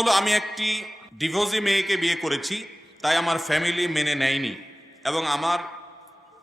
হলো, আমি একটি ডিভোর্সি মেয়েকে বিয়ে করেছি, তাই আমার ফ্যামিলি মেনে নেয়নি। এবং আমার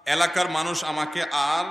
এলাকার মানুষ আমাকে আর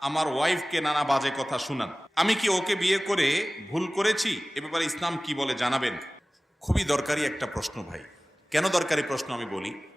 আমার ওয়াইফকে নানা বাজে কথা শুনান। আমি কি ওকে বিয়ে করে ভুল করেছি? এ ব্যাপারে ইসলাম কি বলে জানাবেন? খুবই দরকারি একটা প্রশ্ন, ভাই। কেন দরকারি প্রশ্ন আমি বলি?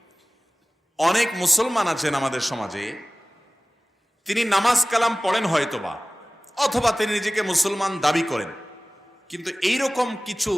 অনেক মুসলমান আছেন আমাদের সমাজে, তিনি নামাজ কালাম পড়েন হয়তোবা, অথবা তিনি নিজেকে মুসলমান দাবি করেন। কিন্তু এই রকম কিছু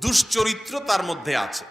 দুশ্চরিত্র তার মধ্যে আছে।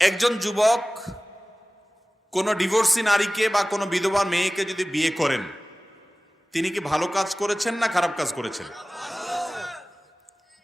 একজন যুবক কোনো ডিভোর্সি নারীকে বা কোনো বিধবা মেয়েকে যদি বিয়ে করেন, তিনি কি ভালো কাজ করেছেন না খারাপ কাজ করেছেন?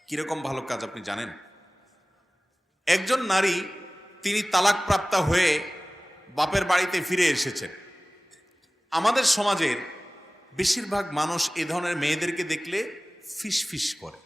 কীরকম ভালো কাজ আপনি জানেন? একজন নারী তিনি তালাক প্রাপ্তা হয়ে বাপের বাড়িতে ফিরে এসেছেন। আমাদের সমাজের বেশিরভাগ মানুষ এ ধরনের মেয়েদেরকে দেখলে ফিস ফিস করে।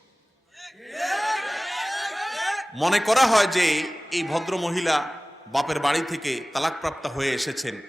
মনে করা হয় যে এই ভদ্র মহিলা বাপের বাড়ি থেকে তালাকপ্রাপ্ত হয়ে এসেছেন।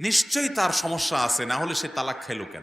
নিশ্চয়ই তার সমস্যা আছে, না হলে সে তালাক খেলো কেন?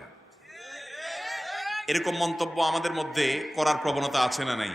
এরকম মন্তব্য আমাদের মধ্যে করার প্রবণতা আছে না নাই?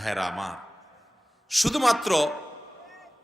হ্যাঁ আমার শুধুমাত্র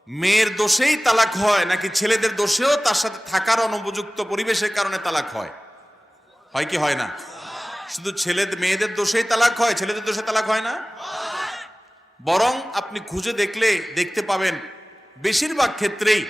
মেয়ের দোষেই তালাক হয়, নাকি ছেলেদের দোষেও তার সাথে থাকার অনুপযুক্ত পরিবেশের কারণে তালাক হয়? হয় কি হয় না? শুধু ছেলে মেয়েদের দোষেই তালাক হয়, ছেলেদের দোষে তালাক হয় না? বরং আপনি খুঁজে দেখলে দেখতে পাবেন, বেশিরভাগ ক্ষেত্রেই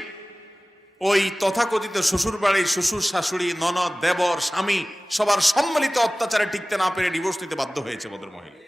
ওই তথাকথিত শ্বশুর বাড়ি শ্বশুর শাশুড়ি, ননদ, দেবর, স্বামী সবার সম্মিলিত অত্যাচারে টিকতে না পেরে ডিভোর্স নিতে বাধ্য হয়েছে ভদ্র মহিলা।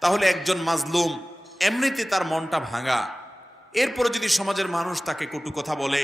তাহলে একজন মাজলুম এমনিতে তার মনটা ভাঙা। এরপরে যদি সমাজের মানুষ তাকে কটু কথা বলে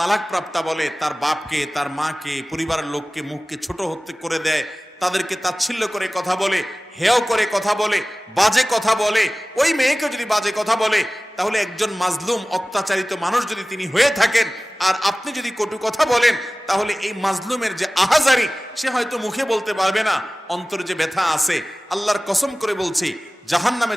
তালাক প্রাপ্তা বলে তার বাপকে, তার মাকে, পরিবারের লোককে, মুখকে ছোট হতে করে দেয়। তাদেরকে তাচ্ছিল্য করে কথা বলে, হেয় করে কথা বলে, বাজে কথা বলে। ওই মেয়েকে যদি বাজে কথা বলে, তাহলে একজন মাজলুম, অত্যাচারিত মানুষ যদি তিনি হয়ে থাকেন, আর আপনি যদি কটু কথা বলেন, তাহলে এই মাজলুমের যে আহাজারি, সে হয়তো মুখে বলতে পারবে না, অন্তরে যে ব্যথা আছে। আল্লাহর কসম করে বলছি জাহান নামে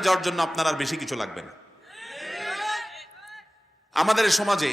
যাওয়ার জন্য আপনার আর বেশি কিছু লাগবে না। আমাদের সমাজে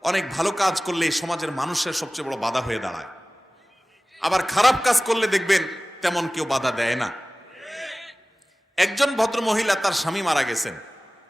অনেক ভালো কাজ করলে সমাজের মানুষের সবচেয়ে বড় বাধা হয়ে দাঁড়ায়। আবার খারাপ কাজ করলে দেখবেন তেমন কেউ বাধা দেয় না। একজন ভদ্র মহিলা তার স্বামী মারা গেছেন।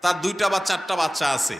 তার দুইটা বা চারটা বাচ্চা আছে।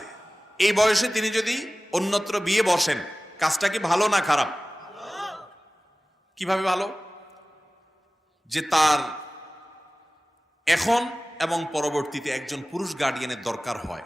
এই বয়সে তিনি যদি অন্যত্র বিয়ে বসেন, কাজটা কি ভালো না খারাপ? কীভাবে ভালো? যে তার এখন এবং পরবর্তীতে একজন পুরুষ গার্ডিয়ানের দরকার হয়।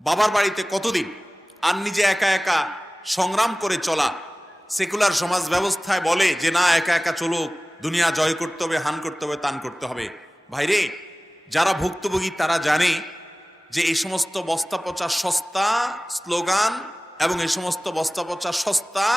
বাবার বাড়িতে কতদিন? আর নিজে একা একা সংগ্রাম করে চলা। সেকুলার সমাজ ব্যবস্থায় বলে যে, না, একা একা চলুক, দুনিয়া জয় করতে হবে, হান করতে হবে, তান করতে হবে। ভাইরে যারা ভুক্তভোগী তারা জানে যে, এই সমস্ত বস্তা পচা সস্তা স্লোগান এবং এই সমস্ত বস্তা পচা সস্তা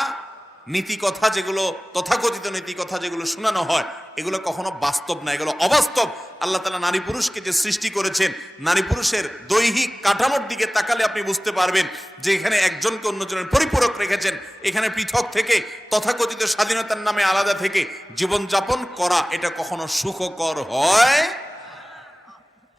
নীতি কথা যেগুলো, তথাকথিত নীতি কথা যেগুলো শোনানো হয়, এগুলো কখনো বাস্তব না, এগুলো অবাস্তব। আল্লাহ তালা নারী পুরুষকে যে সৃষ্টি করেছেন, নারী পুরুষের দৈহিক কাঠামোর দিকে তাকালে আপনি বুঝতে পারবেন যে এখানে একজনকে অন্যজনের পরিপূরক রেখেছেন। এখানে পৃথক থেকে, তথাকথিত স্বাধীনতার নামে আলাদা থেকে জীবনযাপন করা, এটা কখনো সুখকর হয়?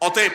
অতএব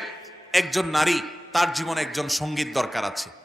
একজন নারী, তার জীবনে একজন সংগীত দরকার আছে।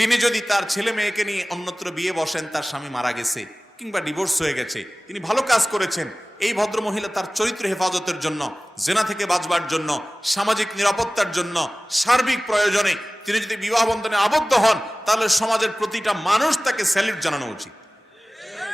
তিনি যদি তার ছেলে মেয়েকে নিয়ে অন্যত্র বিয়ে বসেন, তার স্বামী মারা গেছে কিংবা ডিভোর্স হয়ে গেছে, তিনি ভালো কাজ করেছেন, এই ভদ্র মহিলা তার চরিত্র হেফাজতের জন্য, জেনা থেকে বাঁচবার জন্য, সামাজিক নিরাপত্তার জন্য, সার্বিক প্রয়োজনে তিনি যদি বিবাহ বন্ধনে আবদ্ধ হন, তাহলে সমাজের প্রতিটা মানুষ তাকে স্যালিউট জানানো উচিত।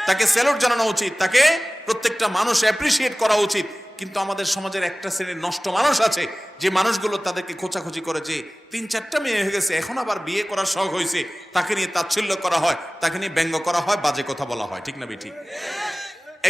তাকে স্যালুট জানানো উচিত, তাকে প্রত্যেকটা মানুষ অ্যাপ্রিসিয়েট করা উচিত। কিন্তু আমাদের সমাজের একটা শ্রেণির নষ্ট মানুষ আছে, যে মানুষগুলো তাদেরকে খোঁচাখুচি করেছে তিন চারটা মেয়ে হয়ে গেছে, এখন আবার বিয়ে করার শখ হয়েছে, তাকে নিয়ে তাচ্ছিল্য করা হয়, তাকে নিয়ে ব্যঙ্গ করা হয়, বাজে কথা বলা হয়, ঠিক না বেঠি?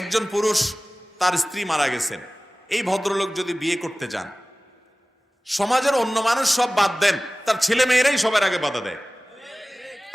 একজন পুরুষ তার স্ত্রী মারা গেছেন, এই ভদ্রলোক যদি বিয়ে করতে যান, সমাজের অন্য মানুষ সব বাদ দেন, তার ছেলে মেয়েরাই সবার আগে বাধা দেয়।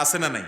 আছে না নাই?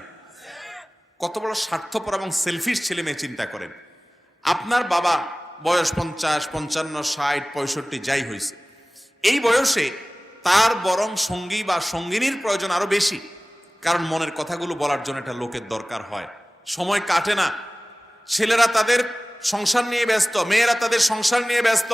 কত বড় স্বার্থপর এবং সেলফিশ ছেলে মেয়ে চিন্তা করেন। আপনার বাবা বয়স পঞ্চাশ, পঞ্চান্ন, ষাট, পঁয়ষট্টি, যাই হয়েছে এই বয়সে তার বরং সঙ্গী বা সঙ্গিনীর প্রয়োজন আরও বেশি, কারণ মনের কথাগুলো বলার জন্য একটা লোকের দরকার হয়। সময় কাটে না। ছেলেরা তাদের সংসার নিয়ে ব্যস্ত, মেয়েরা তাদের সংসার নিয়ে ব্যস্ত।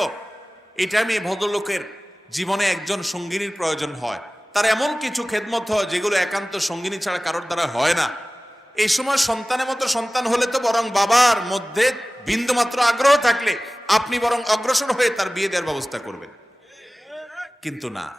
এই টাইমে ভদ্রলোকের জীবনে একজন সঙ্গিনীর প্রয়োজন হয়। তার এমন কিছু খেদমত হয় যেগুলো একান্ত সঙ্গিনী ছাড়া কারোর দ্বারা হয় না। এই সময় সন্তানের মতো সন্তান হলে তো বরং বাবার মধ্যে বিন্দুমাত্র আগ্রহ থাকলে আপনি বরং অগ্রসর হয়ে তার বিয়ে দেওয়ার ব্যবস্থা করবেন। কিন্তু না।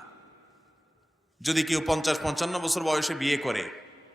যদি কেউ পঞ্চাশ, পঞ্চান্ন বছর বয়সে বিয়ে করে,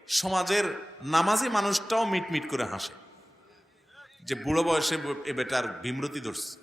সমাজের নামাজি মানুষটাও মিটমিট করে হাসে। যে বুড়ো বয়সে এ বেটার বিমৃতি ধরছে।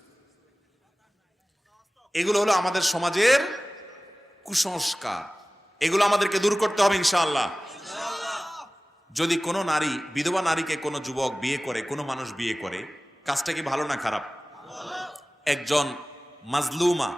এগুলো হলো আমাদের সমাজের কুসংস্কার। এগুলো আমাদেরকে দূর করতে হবে ইনশাআল্লাহ। যদি কোনো নারী, বিধবা নারীকে কোনো যুবক বিয়ে করে, কোনো মানুষ বিয়ে করে, কাজটা কি ভালো না খারাপ? একজন মাজলুমা,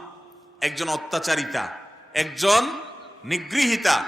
একজন অত্যাচারিতা, একজন নিগৃহীতা,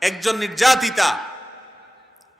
একজন নির্যাতিতা,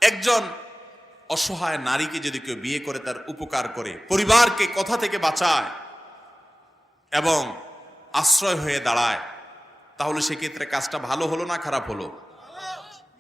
একজন অসহায় নারীকে যদি কেউ বিয়ে করে, তার উপকার করে, পরিবারকে কথা থেকে বাঁচায় এবং আশ্রয় হয়ে দাঁড়ায়, তাহলে সেক্ষেত্রে কাজটা ভালো হলো না খারাপ হলো?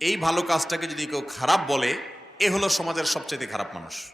এই ভালো কাজটাকে যদি কেউ খারাপ বলে, এ হলো সমাজের সবচেয়ে খারাপ মানুষ।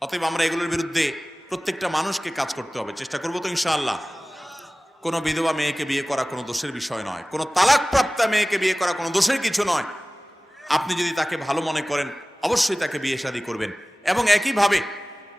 অতএব আমরা এগুলোর বিরুদ্ধে প্রত্যেকটা মানুষকে কাজ করতে হবে। চেষ্টা করব তো ইনশাআল্লাহ। কোনো বিধবা মেয়েকে বিয়ে করা কোনো দোষের বিষয় নয়। কোনো তালাকপ্রাপ্তা মেয়েকে বিয়ে করা কোনো দোষের কিছু নয়। আপনি যদি তাকে ভালো মনে করেন, অবশ্যই তাকে বিয়ে শাদী করবেন। এবং একইভাবে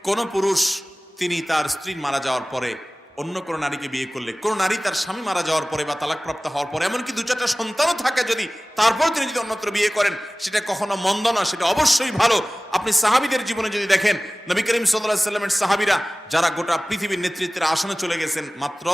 কোনো পুরুষ, তিনি তার স্ত্রী মারা যাওয়ার পরে অন্য কোনো নারীকে বিয়ে করলে, কোনো নারী তার স্বামী মারা যাওয়ার পরে বা তালাকপ্রাপ্ত হওয়ার পরে, এমনকি দু চারটা সন্তানও থাকে যদি, তারপর তিনি যদি অন্যত্র বিয়ে করেন, সেটা কখনো মন্দ না, সেটা অবশ্যই ভালো। আপনি সাহাবিদের জীবনে যদি দেখেন, নবী করিম সাল্লাহ সাল্লামের সাহাবিরা যারা গোটা পৃথিবীর নেতৃত্বের আসনে চলে গেছেন, মাত্র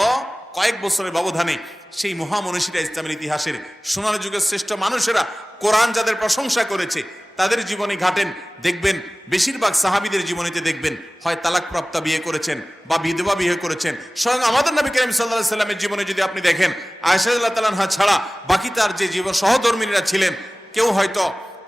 কয়েক বছরের ব্যবধানে, সেই মহামনীষীরা ইসলামের ইতিহাসের সোনালী যুগের শ্রেষ্ঠ মানুষেরা কোরআন যাদের প্রশংসা করেছে তাদের জীবনে ঘাটেন, দেখবেন, বেশিরভাগ সাহাবিদের জীবনীতে দেখবেন, হয় তালাকপ্রাপ্তা বিয়ে করেছেন বা বিধবা বিয়ে করেছেন। স্বয়ং আমাদের নবী করিম সাল্লাহ সাল্লামের জীবনে যদি আপনি দেখেন আয়সাদুল্লাহ তালানহা ছাড়া বাকি তার যে জীবন সহধর্মিনীরা ছিলেন, কেউ হয়তো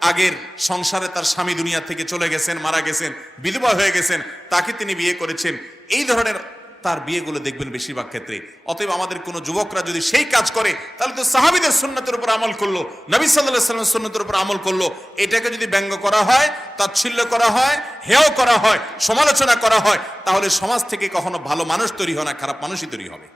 আগের সংসারে তার স্বামী দুনিয়া থেকে চলে গেছেন, মারা গেছেন, বিধবা হয়ে গেছেন, তাকে তিনি বিয়ে করেছেন। এই ধরনের তার বিয়েগুলো দেখবেন বেশিরভাগ ক্ষেত্রে। অতএব আমাদের কোনো যুবকরা যদি সেই কাজ করে, তাহলে তো সাহাবিদের সুন্নতের উপর আমল করল, নবী সাল্লাহ সাল্লামের সুন্নতের উপর আমল করল। এটাকে যদি ব্যঙ্গ করা হয়, তাচ্ছিল্য করা হয়, হেয় করা হয়, সমালোচনা করা হয়, তাহলে সমাজ থেকে কখনো ভালো মানুষ তৈরি হয় না, খারাপ মানুষই তৈরি হবে।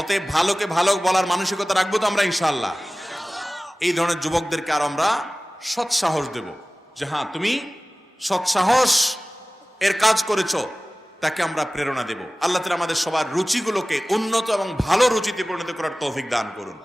অতএব ভালোকে ভালো বলার মানসিকতা রাখব তো আমরা ইনশাল্লাহ এই ধরনের যুবকদেরকে আর আমরা সৎসাহস দেব। যে হ্যাঁ তুমি সৎসাহস এর কাজ করেছ তাকে আমরা প্রেরণা দেব। আল্লাহ তালা আমাদের সবার রুচিগুলোকে উন্নত এবং ভালো রুচিতে পরিণত করার তৌফিক দান করুন।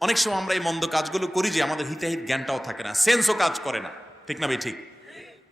অনেক সময় আমরা এই মন্দ কাজগুলো করি যে আমাদের হিতাহিত জ্ঞানটাও থাকে না, সেন্সও কাজ করে না। ঠিক না ভাই? ঠিক।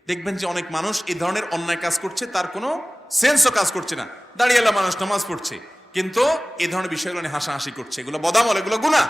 দেখবেন যে অনেক মানুষ এই ধরনের অন্যায় কাজ করছে, তার কোনো সেন্সও কাজ করছে না। দাঁড়িয়েলা মানুষ নামাজ পড়ছে, কিন্তু এই ধরনের বিষয়গুলো নিয়ে হাসাহাসি করছে। এগুলো বদামল এগুলো গুণা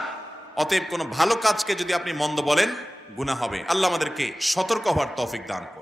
অতএব কোনো ভালো কাজকে যদি আপনি মন্দ বলেন গুণা হবে। আল্লাহ আমাদেরকে সতর্ক হওয়ার তৌফিক দান করুন।